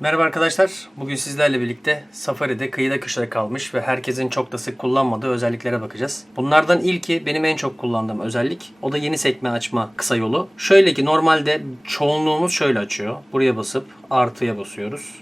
Merhaba arkadaşlar. Bugün sizlerle birlikte Safari'de kıyıda köşede kalmış ve herkesin çok da sık kullanmadığı özelliklere bakacağız. Bunlardan ilki benim en çok kullandığım özellik. O da yeni sekme açma kısa yolu. Şöyle ki normalde çoğunluğumuz şöyle açıyor. Buraya basıp artıya basıyoruz.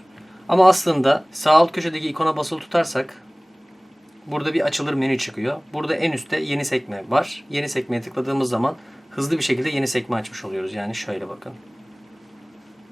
Ama aslında sağ alt köşedeki ikona basılı tutarsak Burada bir açılır menü çıkıyor. Burada en üstte yeni sekme var. Yeni sekmeye tıkladığımız zaman hızlı bir şekilde yeni sekme açmış oluyoruz. Yani şöyle bakın.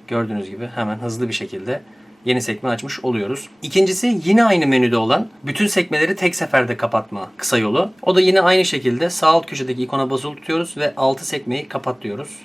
Gördüğünüz gibi hemen hızlı bir şekilde yeni sekme açmış oluyoruz. İkincisi yine aynı menüde olan bütün sekmeleri tek seferde kapatma kısa yolu. O da yine aynı şekilde sağ alt köşedeki ikona basılı tutuyoruz ve altı sekmeyi kapat diyoruz.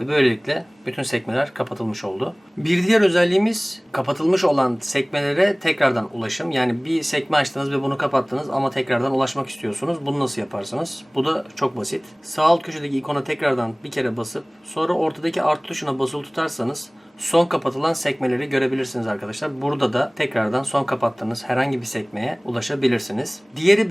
Ve böylelikle bütün sekmeler kapatılmış oldu. Bir diğer özelliğimiz kapatılmış olan sekmelere tekrardan ulaşım. Yani bir sekme açtınız ve bunu kapattınız ama tekrardan ulaşmak istiyorsunuz. Bunu nasıl yaparsınız? Bu da çok basit. Sağ alt köşedeki ikona tekrardan bir kere basıp sonra ortadaki artı tuşuna basılı tutarsanız son kapatılan sekmeleri görebilirsiniz arkadaşlar. Burada da tekrardan son kapattığınız herhangi bir sekmeye ulaşabilirsiniz. Diğeri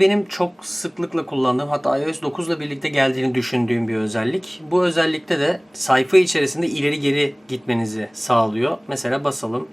benim çok sıklıkla kullandığım hatta iOS 9 ile birlikte geldiğini düşündüğüm bir özellik. Bu özellikte de sayfa içerisinde ileri geri gitmenizi sağlıyor. Mesela basalım.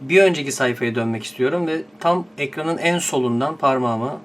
Bir önceki sayfaya dönmek istiyorum ve tam ekranın en solundan parmağımı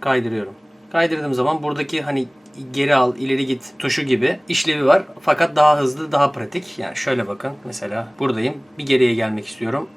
kaydırıyorum. Kaydırdığım zaman buradaki hani geri al, ileri git tuşu gibi işlevi var. Fakat daha hızlı, daha pratik. Yani şöyle bakın. Mesela buradayım. Bir geriye gelmek istiyorum.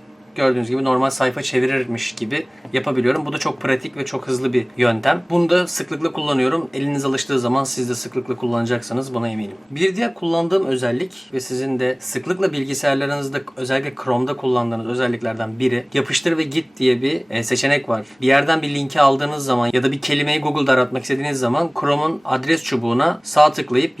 Gördüğünüz gibi normal sayfa çevirirmiş gibi yapabiliyorum. Bu da çok pratik ve çok hızlı bir yöntem. Bunu da sıklıkla kullanıyorum. Eliniz alıştığı zaman siz de sıklıkla kullanacaksınız buna eminim. Bir diğer kullandığım özellik ve sizin de sıklıkla bilgisayarlarınızda özellikle Chrome'da kullandığınız özelliklerden biri yapıştır ve git diye bir e, seçenek var. Bir yerden bir linki aldığınız zaman ya da bir kelimeyi Google'da aratmak istediğiniz zaman Chrome'un adres çubuğuna sağ tıklayıp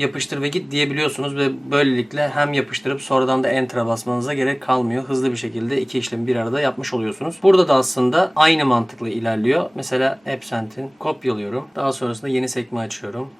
yapıştır ve git diyebiliyorsunuz ve böylelikle hem yapıştırıp sonradan da enter'a basmanıza gerek kalmıyor. Hızlı bir şekilde iki işlemi bir arada yapmış oluyorsunuz. Burada da aslında aynı mantıkla ilerliyor. Mesela AppSend'in kopyalıyorum. Daha sonrasında yeni sekme açıyorum.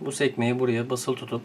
Bu sekmeyi buraya basılı tutup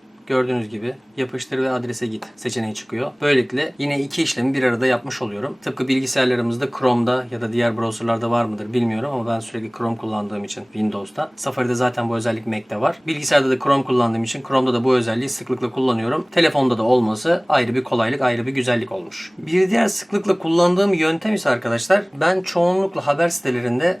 gördüğünüz gibi yapıştır ve adrese git seçeneği çıkıyor. Böylelikle yine iki işlemi bir arada yapmış oluyorum. Tıpkı bilgisayarlarımızda Chrome'da ya da diğer browserlarda var mıdır bilmiyorum ama ben sürekli Chrome kullandığım için Windows'ta. Safari'de zaten bu özellik Mac'te var. Bilgisayarda da Chrome kullandığım için Chrome'da da bu özelliği sıklıkla kullanıyorum. Telefonda da olması ayrı bir kolaylık, ayrı bir güzellik olmuş. Bir diğer sıklıkla kullandığım yöntem ise arkadaşlar ben çoğunlukla haber sitelerinde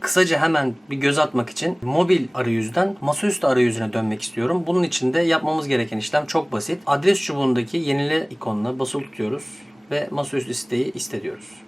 kısaca hemen bir göz atmak için mobil arayüzden masaüstü arayüzüne dönmek istiyorum. Bunun için de yapmamız gereken işlem çok basit. Adres çubuğundaki yenile ikonuna basılı tutuyoruz ve masaüstü siteyi iste diyoruz.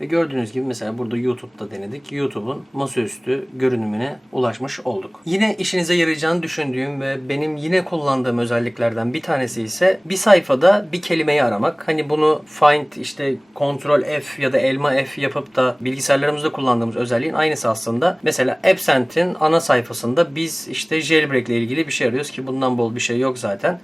Ve gördüğünüz gibi mesela burada YouTube'da denedik. YouTube'un masaüstü görünümüne ulaşmış olduk. Yine işinize yarayacağını düşündüğüm ve benim yine kullandığım özelliklerden bir tanesi ise bir sayfada bir kelimeyi aramak. Hani bunu find işte Ctrl F ya da elma F yapıp da bilgisayarlarımızda kullandığımız özelliğin aynısı aslında. Mesela AppSend'in ana sayfasında biz işte jailbreak ile ilgili bir şey arıyoruz ki bundan bol bir şey yok zaten.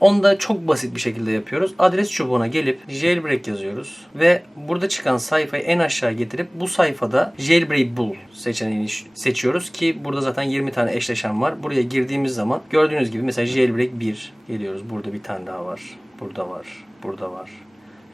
Onu da çok basit bir şekilde yapıyoruz. Adres çubuğuna gelip jailbreak yazıyoruz ve burada çıkan sayfayı en aşağı getirip bu sayfada jailbreak bul seçeneğini seçiyoruz ki burada zaten 20 tane eşleşen var. Buraya girdiğimiz zaman gördüğünüz gibi mesela jailbreak 1 geliyoruz. Burada bir tane daha var. Burada var. Burada var.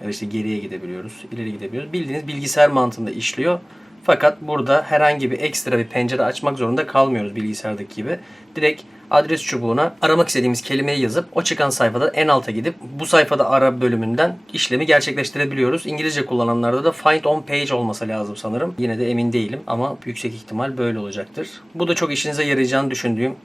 Yani işte geriye gidebiliyoruz. ileri gidebiliyoruz. Bildiğiniz bilgisayar mantığında işliyor. Fakat burada herhangi bir ekstra bir pencere açmak zorunda kalmıyoruz bilgisayardaki gibi. Direkt adres çubuğuna aramak istediğimiz kelimeyi yazıp o çıkan sayfada en alta gidip bu sayfada ara bölümünden işlemi gerçekleştirebiliyoruz. İngilizce kullananlarda da find on page olması lazım sanırım. Yine de emin değilim ama yüksek ihtimal böyle olacaktır. Bu da çok işinize yarayacağını düşündüğüm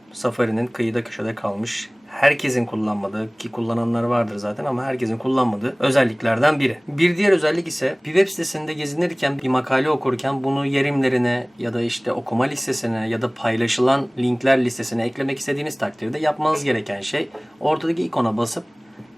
Safari'nin kıyıda köşede kalmış herkesin kullanmadığı ki kullananlar vardır zaten ama herkesin kullanmadığı özelliklerden biri. Bir diğer özellik ise bir web sitesinde gezinirken bir makale okurken bunu yerimlerine ya da işte okuma listesine ya da paylaşılan linkler listesine eklemek istediğiniz takdirde yapmanız gereken şey ortadaki ikona basıp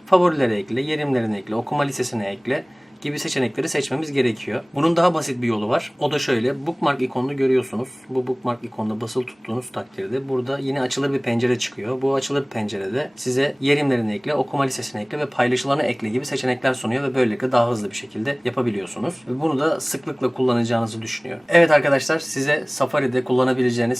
favorilere ekle, yerimlerine ekle, okuma listesine ekle gibi seçenekleri seçmemiz gerekiyor. Bunun daha basit bir yolu var. O da şöyle. Bookmark ikonunu görüyorsunuz. Bu bookmark ikonuna basılı tuttuğunuz takdirde burada yine açılır bir pencere çıkıyor. Bu açılır pencerede size yerimlerini ekle, okuma listesine ekle ve paylaşılanı ekle gibi seçenekler sunuyor ve böylelikle daha hızlı bir şekilde yapabiliyorsunuz. Ve bunu da sıklıkla kullanacağınızı düşünüyorum. Evet arkadaşlar size Safari'de kullanabileceğiniz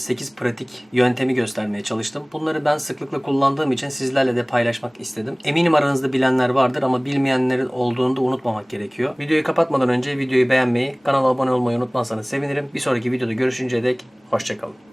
8 pratik yöntemi göstermeye çalıştım. Bunları ben sıklıkla kullandığım için sizlerle de paylaşmak istedim. Eminim aranızda bilenler vardır ama bilmeyenlerin olduğunu da unutmamak gerekiyor. Videoyu kapatmadan önce videoyu beğenmeyi, kanala abone olmayı unutmazsanız sevinirim. Bir sonraki videoda görüşünceye dek hoşçakalın.